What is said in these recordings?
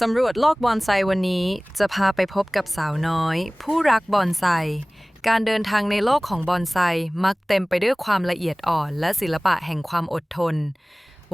สำรวจโลกบอนไซวันนี้จะพาไปพบกับสาวน้อย ผู้รักบอนไซ การเดินทางในโลกของบอนไซมักเต็มไปด้วยความละเอียดอ่อน และศิลปะแห่งความอดทน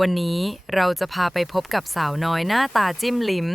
วันนี้เราจะพาไปพบกับสาวน้อยหน้าตาจิ้มลิ้ม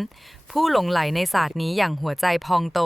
ผู้หลงไหลในศาสตร์นี้อย่างหัวใจพองโต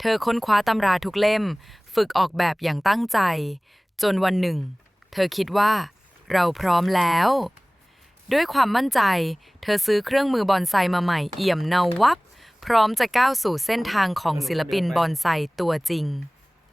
เธอค้นคว้าตำราทุกเล่ม ฝึกออกแบบอย่างตั้งใจ จนวันหนึ่ง เธอคิดว่า เราพร้อมแล้ว ด้วยความมั่นใจ เธอซื้อเครื่องมือบอนไซมาใหม่เอี่ยมเนาวับ พร้อมจะก้าวสู่เส้นทางของศิลปินบอนไซตัวจริง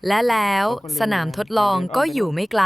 และแล้วสนามทดลองก็อยู่ไม่ไกล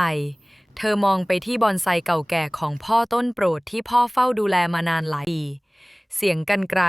เธอมองไปที่บอนไซเก่าแก่ของพ่อต้นโปรดที่พ่อเฝ้าดูแลมานานหลายปี เสียงกันไกล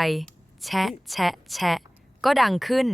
แชะแชะแชะ ก็ดังขึ้น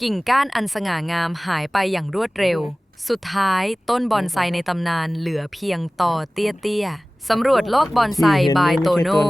กิ่งก้านอันสง่างามหายไปอย่างรวดเร็ว สุดท้ายต้นบอนไซในตำนานเหลือเพียงต่อเตี้ยๆ สำรวจโลกบอนไซบายโตโน่